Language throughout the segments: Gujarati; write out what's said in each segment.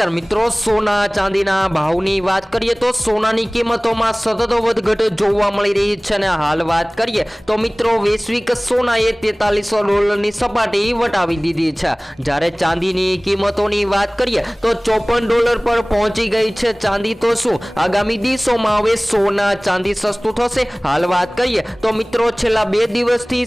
નમસ્કાર મિત્રો, સોના ચાંદીના ભાવની વાત કરીએ તો સોનાની કિંમતોમાં સતત વધઘટ જોવા મળી રહી છે અને હાલ વાત કરીએ તો મિત્રો, વૈશ્વિક સોનાએ તેતાલીસો ડોલરની સપાટી વટાવી દીધી છે. જ્યારે ચાંદીની કિંમતોની વાત કરીએ તો ચોપન ડોલર પર પહોંચી ગઈ છે. ચાંદી તો શું? આગામી દિવસોમાં હવે સોના ચાંદી સસ્તું થશે? હાલ વાત કરીએ તો મિત્રો, છેલ્લા બે દિવસથી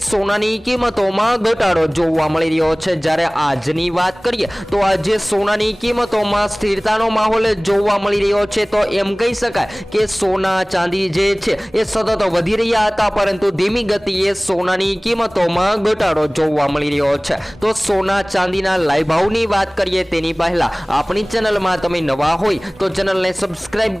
સોનાની કિંમતોમાં ઘટાડો જોવા મળી રહ્યો છે. જ્યારે આજની વાત કરીએ તો આજે સોનાની કિંમતોમાં સ્થિરતાનો માહોલ જોવા મળી રહ્યો છે. તો એમ કહી શકાય કે સોના ચાંદી જે છે, એ સતત વધી રહ્યા હતા, પરંતુ ધીમી ગતિએ સોનાની કિંમતોમાં ઘટાડો જોવા મળી રહ્યો છે. તો સોના ચાંદીના લાઈવ ભાવની વાત કરીએ તેની પહેલા, આપણી ચેનલમાં તમે નવા હોય, તો ચેનલને સબસ્ક્રાઇબ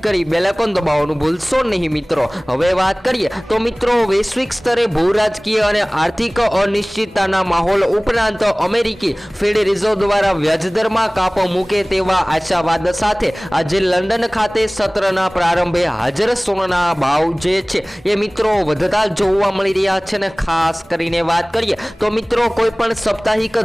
કરી બેલેકોન દબાવવાનું ભૂલશો નહીં મિત્રો. હવે વાત કરીએ, તો મિત્રો, વૈશ્વિક સ્તરે ભૂ રાજકીય અને આર્થિક અનિશ્ચિતતાના માહોલ ઉપરાંત અમેરિકી ફેડ રિઝર્વ દ્વારા વ્યાજદરમાં કાપ મૂકે તેવા આશાવાદ સાથે આજે લંડન ખાતે સત્રના પ્રારંભે હાજર સોનાના ભાવ જે છે એ મિત્રો વધતા જોવા મળી રહ્યા છે ને ખાસ કરીને વાત કરીએ તો મિત્રો કોઈ પણ સાપ્તાહિક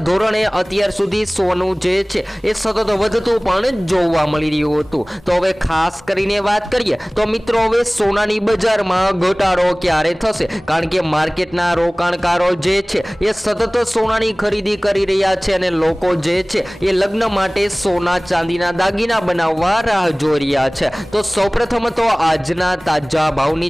ધોરણે અત્યાર સુધી સોનું જે છે એ સતત વધતું પણ જોવા મળી રહ્યું હતું. તો હવે ખાસ કરીને વાત કરીએ તો મિત્રો હવે સોનાની બજારમાં ઘટાડો ક્યારે થશે? કારણ કે માર્કેટના રોકાણકારો જે છે એ સતત સોનાની ખરીદી કરી રહ્યા છે અને લોકો જે છે એ લગ્ન માટે સોના ચાંદીના દાગીના બનાવવા રાહ જોઈ રહ્યા છે. તો સૌપ્રથમ તો આજના તાજા ભાવની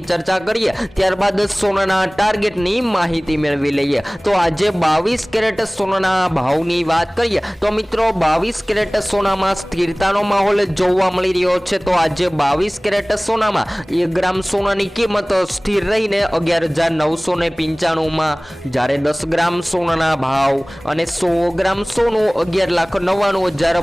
ચર્ચા કરીએ. ત્યારબાદ સોનાના ટાર્ગેટની માહિતી મેળવી લઈએ. તો આજે બાવીસ કેરેટ સોનાના ભાવની વાત કરીએ. તો મિત્રો, બાવીસ કેરેટ સોનામાં સ્થિરતાનો માહોલ જોવા મળી રહ્યો છે. તો આજે બાવીસ કેરેટ સોનામાં એક ગ્રામ સોનાની કિંમત સ્થિર રહીને અગિયાર હજાર નવસો ને પંચાણુંમાં જ્યારે દસ ગ્રામ સોનાના ભાવ અને સો ગ્રામ સોનું અગિયાર લાખ નવ્વાણું હજાર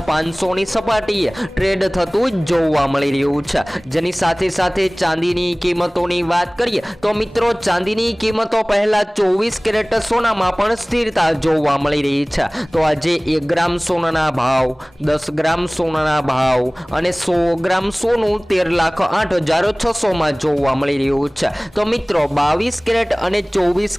પાંચસોની સપાટીએ ટ્રેડ થતું જોવા મળી રહ્યું છે. જેની સાથે સાથે ચાંદીની કિંમતોની વાત કરીએ, તો મિત્રો, ચાંદીની કિંમતો પહેલા ચોવીસ કેરેટ સોનામાં પણ સ્થિરતા જોવા મળી રહી છે. તો આજે એક ગ્રામ સોનાના ભાવ, દસ ગ્રામ સોનાના ભાવ અને સો ગ્રામ સોનું તેર લાખ આઠ હજાર છસોમાં જોવા મળી રહ્યું છે. તો મિત્રો, બાવીસ કેરેટ અને ચોવીસ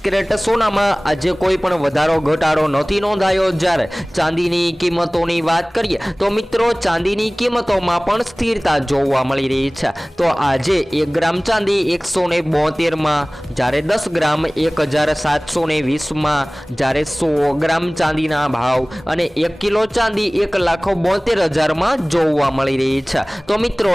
કેરેટ સોનામાં આજે કોઈ પણ વધારો, ઘટાડો નથી નોંધાયો. જ્યારે ચાંદીની કિંમતોની વાત કરીએ, તો મિત્રો ચાંદીની કિંમતોમાં પણ સ્થિરતા જોવા મળી રહી છે. તો આજે એક ગ્રામ ચાંદી એકસો ને બોતેરમાં, જ્યારે દસ ગ્રામ એક હજાર સાતસો ને વીસમાં, જ્યારે સો ગ્રામ ચાંદીના ભાવ અને એક કિલો ચાંદી એક લાખ બોતેર હજારમાં જોવા મળી રહી છે. તો મિત્રો,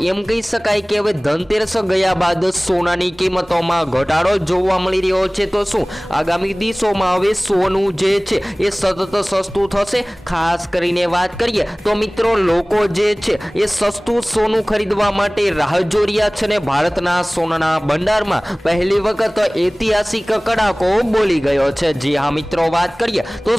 એમ કહી શકાય કે હવે ધનતેરસ ગયા બાદ સોનાની કિંમતોમાં ઘટાડો જોવા મળી રહ્યો છે. તો શું? આગામી દિવસોમાં હવે સોનું જે છે, એ સતત સસ્તું થશે? ખાસ કરીને વાત કરીએ તો મિત્રો લોકો જે છે એ સસ્તું સોનું ખરીદવા માટે રાહ જોઈ રહ્યા છે ને ભારતના સોનાના ભંડારમાં પહેલી વખત ઐતિહાસિક કડાકો બોલી ગયો છે. જી હા મિત્રો, વાત કરીએ તો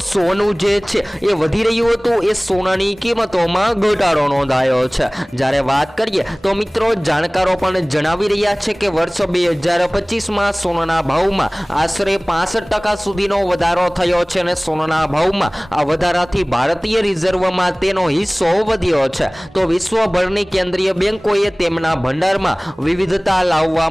સોનું જે છે એ વધી રહ્યું હતું, એ સોનાની કિંમતોમાં ઘટાડો નોંધાયો છે. જ્યારે વાત કરીએ તો મિત્રો, જાણકારો પણ જણાવી રહ્યા છે કે વર્ષ બે હજાર પચીસમાં સોનાના ભાવમાં આશરે પાસઠ ટકા સુધીનો વધારો થયો છે અને સોનાના ભાવમાં આ વધારાથી ભારતીય રિઝર્વમાં તેનો હિસ્સો વધ્યો છે. તો વિશ્વભરની કેન્દ્રીય બેંકોએ તેમના ભંડારમાં વિવિધતા લાવવા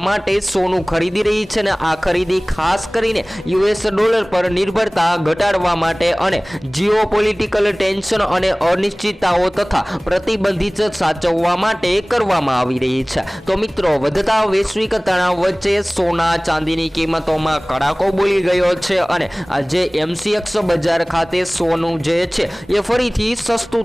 માટે સોનું ખરીદી રહી છે અને આ ખરીદી ખાસ કરીને યુએસ ડોલર પર નિર્ભરતા ઘટાડવા માટે અને જીઓ પોલિટિકલ ટેન્શન અને અનિશ્ચિતતાઓ તથા પ્રતિબંધિત સાચવવા માટે કરવામાં આવી રહી છે. તો મિત્રો, વધતા વૈશ્વિક તણાવ વચ્ચે સોના ચાંદીની કિંમતોમાં કડાકો બોલી ગયો છે અને આજે એમસીએક્સ બજાર ખાતે સોનું જે છે, એ ફરીથી સસ્તું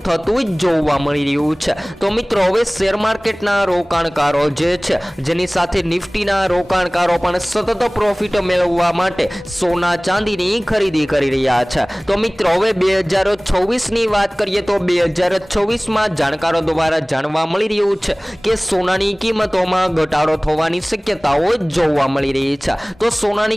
થતું જ જોવા મળી રહ્યું છે. તો મિત્રો, હવે શેર માર્કેટના રોકાણકારો જે છે, જેની સાથે નિફ્ટીના રોકાણકારો પણ સતત પ્રોફિટ મેળવવા માટે સોના ચાંદીની ખરીદી કરી રહ્યા છે. તો મિત્રો, હવે બે હજાર છવ્વીસની વાત કરીએ તો બે હજાર છવ્વીસમાં જાણકારો દ્વારા જાણવા મળી રહ્યું છે કે સોનાની કિંમતોમાં ઘટાડો થવાની શક્યતાઓ જોવા મળી રહી છે. તો સોનાની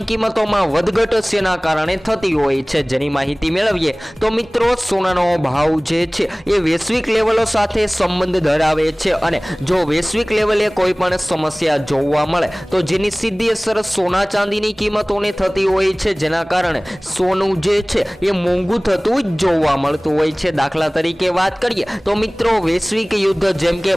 કિંમતોમાં વધઘટ શેના કારણે થતી હોય છે, જેની માહિતી મેળવીએ. તો મિત્રો, સોનાનો ભાવ જે છે, એ વૈશ્વિક લેવલો સાથે સંબંધ ધરાવે છે અને જો વૈશ્વિક લેવલે કોઈ પણ સમસ્યા જોવા મળે, તો જેની સીધી અસર સોના ચાંદીની કિંમતોને થતી હોય છે. જેના કારણે સોનું જે છે એ મોંઘું થતું જોવા મળતું હોય છે. દાખલા તરીકે વાત કરીએ, તો મિત્રો, વૈશ્વિક યુદ્ધ જેમ કે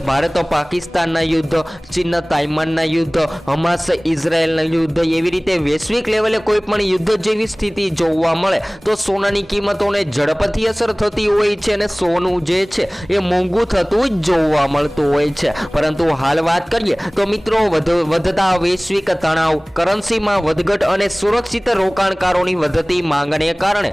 ભારત પાકિસ્તાનના યુદ્ધ, ચીન તાઇવાનના યુદ્ધ, હમાસ ઇઝરાયલના યુદ્ધ, એવી રીતે વૈશ્વિક લેવલે કોઈ પણ યુદ્ધ જેવી સ્થિતિ જોવા મળે, તો સોનાની કિંમતોને ઝડપથી અસર થતી હોય છે અને સોનું જે છે એ મોંઘું થતું જોવા મળતું હોય છે. પરંતુ હાલ વાત કરીએ તો મિત્રો વધુ- વધતા વૈશ્વિક તણાવ, કરન્સીમાં વધઘટ અને સુરક્ષિત રોકાણકારોની વધતી માંગને કારણે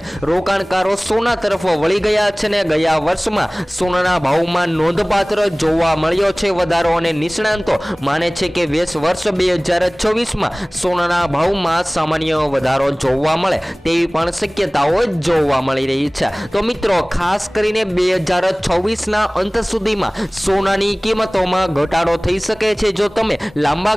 રોકાણકારો સોના તરફ વળી ગયા છે ને ગયા વર્ષમાં સોનાના ભાવમાં નોંધપાત્ર જોવા મળ્યો છે વધારો અને નિષ્ણાંતો માને છે કે વેસ વર્ષ બે હજાર છવ્વીસમાં સોનાના ભાવમાં સામાન્ય વધારો જોવા મળે તેવી પણ શક્યતાઓ જોવા મળી રહી છે. તો મિત્રો ખાસ કરીને બે હજાર છવ્વીસના અંત સુધીમાં સોનાની કિંમતોમાં ઘટાડો થઈ શકે છે. જો તમે લાંબા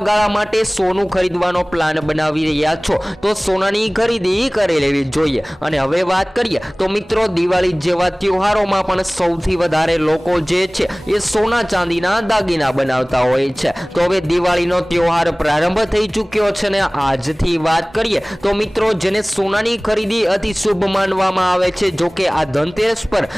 ગાળા માટે સોનું ખરીદવાનો પ્લાન બનાવી રહ્યા છો, તો સોનાની ખરીદી કરી લેવી જોઈએ. અને હવે વાત કરીએ, તો મિત્રો, દિવાળી જેવા તહેવારોમાં પણ સૌથી વધારે લોકો જે છે, એ સોના ચાંદીના દાગીના બનાવતા હોય છે. તો હવે દિવાળીનો તહેવાર પ્રારંભ થઈ ચૂક્યો છે ને આજથી વાત કરીએ, તો મિત્રો, જેને સોનાની ખરીદી અતિ શુભ માનવામાં આવે છે, જો કે આ ધનતેરસ પર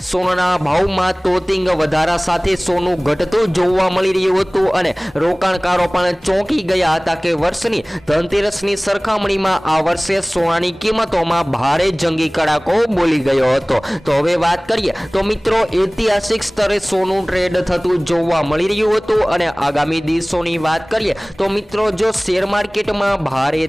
સોનાના ભાવમાં તોતિંગ વધારા સાથે સોનું ઘટતું જોવા મળી રહ્યું હતું અને રોકાણકારો પણ ચોંકી ગયા હતા કે વર્ષની ધનતેરસની સરખામણીમાં આ વર્ષે સોનાની કિંમતોમાં ભારે જંગી કડાકો બોલી ગયો હતો. તો હવે વાત કરીએ, તો મિત્રો ઐતિહાસિક સ્તરે સોનું ટ્રેડ થતું જોવા મળી રહ્યું હતું અને આગામી દિવસોની વાત કરીએ, તો મિત્રો જો શેર માર્કેટમાં ભારે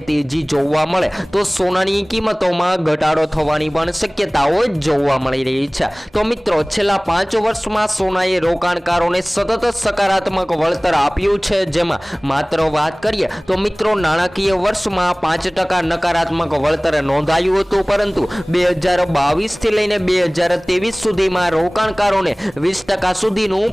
તેજી જોવા મળે, તો સોનાની કિંમતોમાં ઘટાડો થવાની પણ શક્યતાઓ જોવા મળી રહી છે. તો મિત્રો છેલ્લા પાંચ વર્ષમાં સોનાએ રોકાણકારોને સતત સકારાત્મક વળતર આપ્યું છે. જેમાં માત્ર વાત કરીએ તો મિત્રો, નાણાકીય વર્ષમાં પાંચ ટકા નકારાત્મક વળતર નોંધાયું હતું, પરંતુ બે હજાર બાવીસથી લઈને બે હજાર ત્રેવીસ સુધીમાં રોકાણકારોને વીસ ટકા સુધીનું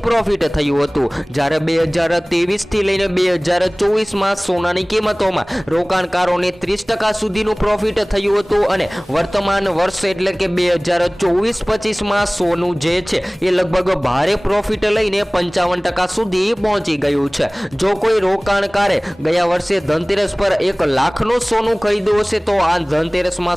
પ્રોફિટ થયું હતું. જ્યારે બે હજાર ત્રેવીસથી લઈને બે હજાર ચોવીસમાં સોનાની કિંમતોમાં રોકાણકારોને ત્રીસ ટકા સુધીનું પ્રોફિટ થયું હતું અને વર્તમાન વર્ષ એટલે કે બે હજાર ચોવીસ પચીસમાં સોનું જે છે એ લગભગ ભારે પ્રોફિટ લઈને પંચાવન ટકા સુધી પહોંચી ગયું છે. જો કોઈ રોકાણકારે ગયા વર્ષે ધનતેરસ પર એક લાખનું સોનું ખરીદ્યું હશે, તો આ ધનતેરસમાં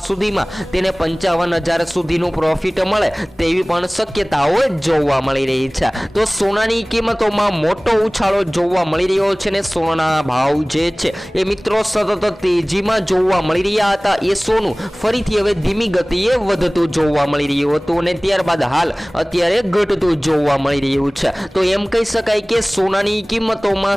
સુધીમાં તેને પંચાવન હજાર સુધીનું પ્રોફિટ મળે તેવી પણ શક્યતાઓ જોવા મળી રહી છે. તો સોનાની કિંમતોમાં મોટો ઉછાળો જોવા મળી રહ્યો છે ને સોનાના ભાવ જે છે એ મિત્રો સતત તેજીમાં જોવા મળી રહ્યા હતા. એ સોનું ફરીથી હવે ધીમી ગતિએ વધતું જોવા મળી રહ્યું હતું અને ત્યારબાદ હાલ અત્યારે ઘટતું જોવા મળી રહ્યું છે. તો એમ કહી શકાય કે સોનાની કિંમતોમાં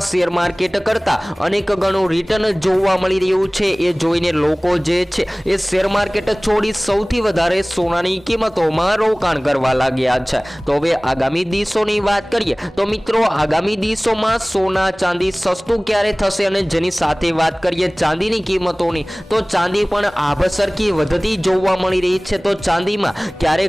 શેર માર્કેટ કરતા અનેક ગણું રિટર્ન જોવા મળી રહ્યું છે. એ જોઈને લોકો જે છે, એ શેર માર્કેટ છોડી સૌથી વધારે સોનાની કિંમતોમાં રોકાણ કરવા લાગ્યા છે. તો હવે આગામી દિવસોની વાત કરીએ, તો મિત્રો આગામી દિવસોમાં સોના, ચાંદી સસ્તું ક્યારે થશે અને જેની સાથે વાત કરીએ ચાંદીની કિંમતોની, તો ચાંદી પણ આભસરકી વધતી જોવા મળી રહી છે. તો ચાંદીમાં ક્યારે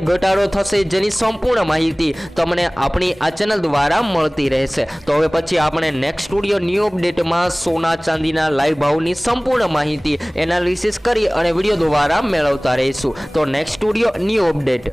ઘટાડો થશે, જેની સંપૂર્ણ માહિતી તમને આપણી આ ચેનલ દ્વારા મળતી રહેશે. તો હવે પછી આપણે નેક્સ્ટ સ્ટુડિયો ન્યૂ અપડેટમાં સોના ચાંદીના લાઈવ ભાવની સંપૂર્ણ માહિતી એનાલિસિસ કરી અને વીડિયો દ્વારા મેળવતા રહીશું. તો નેક્સ્ટ સ્ટુડિયો ન્યૂ અપડેટ